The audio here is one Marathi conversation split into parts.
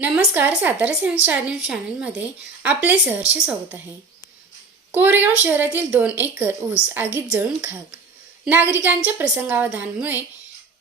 नमस्कार सातारा सेवन स्टार न्यूज चॅनलमध्ये आपले सहर्ष स्वागत आहे. कोरेगाव शहरातील दोन एकर ऊस आगीत जळून खाक. नागरिकांच्या प्रसंगावधानमुळे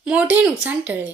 मोठे नुकसान टळले.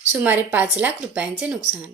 सुमारे पाच लाख रुपयांचे नुकसान.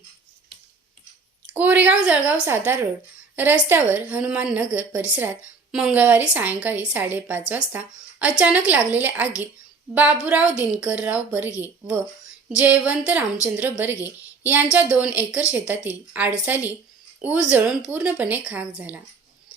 कोरेगाव जळगाव सातारा रोड रस्त्यावर हनुमान नगर परिसरात मंगळवारी सायंकाळी साडेपाच वाजता अचानक लागलेल्या आगीत बाबूराव दिनकरराव बर्गे व जयवंत रामचंद्र बर्गे यांच्या दोन एकर शेतातील आडसाली ऊस जळून पूर्णपणे खाक झाला.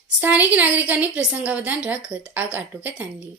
स्थानिक नागरिकांनी प्रसंगावधान राखत आग आटोक्यात आणली.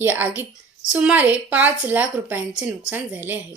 या आगीत सुमारे पाच लाख रुपयांचे नुकसान झाले आहे.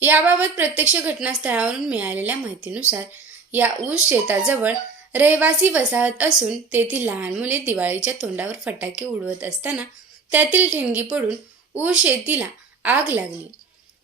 याबाबत प्रत्यक्ष घटनास्थळावरून मिळालेल्या माहितीनुसार या ऊस शेताजवळ रहिवासी वसाहत असून तेथील लहान मुले दिवाळीच्या तोंडावर फटाके उडवत असताना त्यातील ठिणगी पडून ऊस शेतीला आग लागली.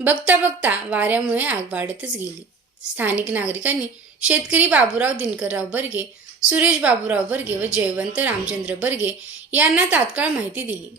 बघता बघता वाऱ्यामुळे आग वाढतच गेली. स्थानिक नागरिकांनी शेतकरी बाबूराव दिनकरराव बर्गे सुरेश बाबूराव बर्गे व जयवंत रामचंद्र बर्गे यांना तात्काळ माहिती दिली.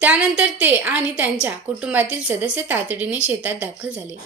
त्यानंतर ते आणि त्यांच्या कुटुंबातील सदस्य तातडीने शेतात दाखल झाले.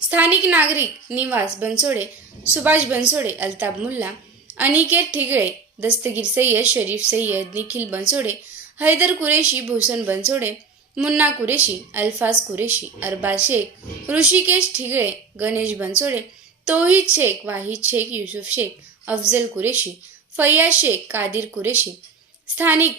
स्थानिक नागरिक निवास बनसोडे सुभाष बनसोडे अल्ताब मुल्ला अनिकेत ठिगळे दस्तगीर सय्यद शरीफ सय्यद निखिल बनसोडे हैदर कुरेशी भूषण बनसोडे मुन्ना कुरेशी अल्फाज कुरेशी अरबाज शेख ऋषिकेश ठिगळे गणेश बनसोडे तोहिद शेख वाहिद शेख युसुफ शेख अफजल कुरेशी फैयाज शेख कादिर कुरेशी. स्थानिक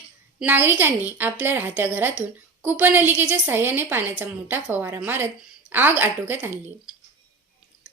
नागरिकांनी आपल्या राहत्या घरातून कुपनलिकेच्या साह्याने पाण्याचा मोठा फवारा मारत आग आटोक्यात आणली.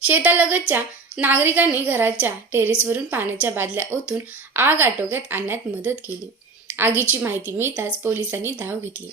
शेतालगतच्या नागरिकांनी घराच्या टेरेसवरून पाण्याच्या बादल्या ओतून आग आटोक्यात आणण्यात मदत केली. आगीची माहिती मिळताच पोलिसांनी धाव घेतली.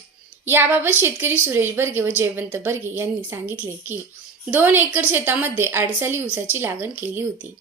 याबाबत शेतकरी सुरेश बर्गे व जयवंत बर्गे यांनी सांगितले की दोन एकर शेतामध्ये आडसाली ऊसाची लागण केली होती.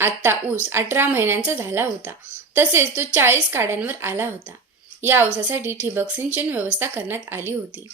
आत्ता ऊस अठरा महिन्यांचा झाला होता. तसेच तो चाळीस काड्यांवर आला होता. या ऊसासाठी ठिबक सिंचन व्यवस्था करण्यात आली होती.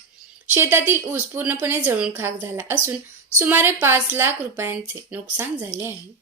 शेतातील ऊस पूर्णपणे जळून खाक झाला असून सुमारे पाच लाख रुपयांचे नुकसान झाले आहे.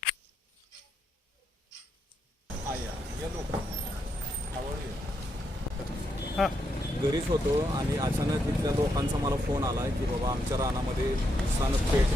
घरीच होतो आणि अचानक इथल्या लोकांचा मला फोन आला की बाबा आमच्या रानामध्ये नुकसान पेट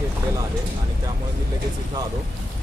घेतलेलं आहे आणि त्यामुळे मी लगेच इथं आलो.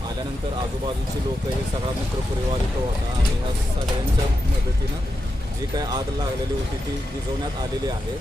आल्यानंतर आजूबाजूची लोक हे सगळा मित्रपरिवार इथं होता आणि ह्या सगळ्यांच्या मदतीनं जी काय आग लागलेली होती ती विझवण्यात आलेली आहे.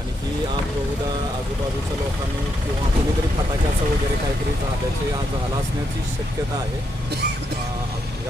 आणि ही आग बहुधा आजूबाजूच्या लोकांनी किंवा कुणीतरी फटाक्याचं वगैरे काहीतरी झाल्याचे आज झाला असण्याची शक्यता आहे.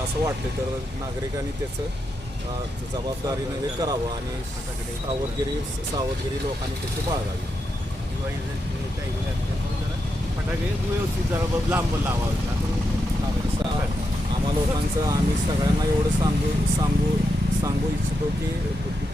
असं वाटते तर नागरिकांनी त्याचं जबाबदारीने हे करावं आणि सावधगिरी सावधगिरी लोकांनी त्याची बाळगावी. फटाके व्यवस्थित जरा लांब आम्हा लोकांचं आम्ही सगळ्यांना एवढं सांगू सांगू सांगू इच्छितो की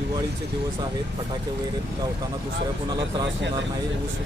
दिवाळीचे दिवस आहेत. फटाके वगैरे लावताना दुसऱ्या कुणाला त्रास होणार नाही. ऊस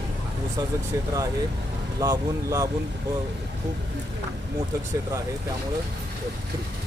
ऊसाचं क्षेत्र आहे. लागून लागून ब- खूप मोठं क्षेत्र आहे. त्यामुळं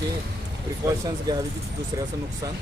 ते प्रिकॉशन्स घ्यावी की दुसऱ्याचं नुकसान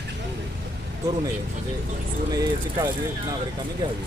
करू नये. म्हणजे होऊ नये याची काळजी नागरिकांनी घ्यावी.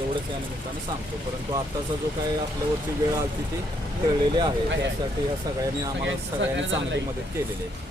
एवढंच या निमित्तानं सांगतो. परंतु आत्ताचा जो काय आपल्यावरची वेळ आली ती टळलेली आहे. त्यासाठी ह्या सगळ्यांनी आम्हाला सगळ्यांनी चांगली मदत केलेली आहे.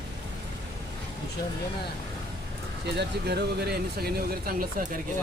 शेजारची घरं वगैरे यांनी सगळ्यांनी वगैरे चांगलं सहकार्य केलं.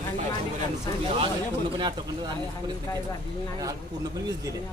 आग पूर्णपणे पूर्णपणे विजलेली आहे.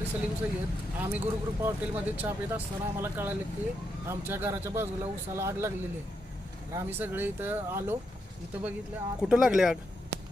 सगीर सलीम सय्यद आम्ही गुरुकृपा हॉटेलमध्ये चहा पित असताना आम्हाला कळालं की आमच्या घराच्या बाजूला उसाला आग लागलेली आहे. तर आम्ही सगळे इथं आलो. इथं बघितलं आत कुठं लागले आग?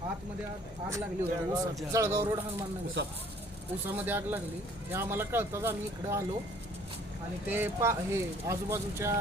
आतमध्ये आग आग लागली होती. ऊसाची. जळगाव रोड हनुमान नगर ऊसामध्ये आग लागली. हे आम्हाला कळताच आम्ही इकडं आलो. आणि ते पा हे आजूबाजूच्या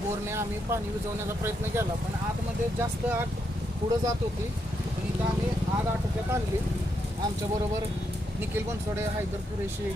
बोरने आम्ही पाणी विझवण्याचा प्रयत्न केला. पण आतमध्ये जास्त आग पुढं जात होती. पण इथं आम्ही आग आटोक्यात आणली. आमच्याबरोबर निखिल बनसोडे हैदर कुरेशी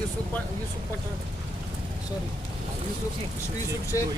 युसुफ युसुफ पठाण सॉरी युसुफ युसुफ शेख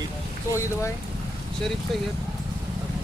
सोहिद भाई शरीफ सय्यद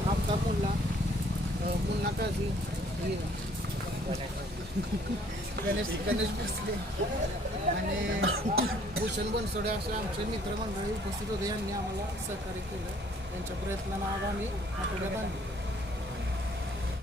आफताब मुल्ला मुन्ना काझी गणेश गणेश भोसले आणि भूषण बनसोडे असे आमचे मित्रमंडळी उपस्थित होते. यांनी आम्हाला सहकार्य केलं. त्यांच्या प्रयत्नांना आज आम्ही आठवड्यात आणली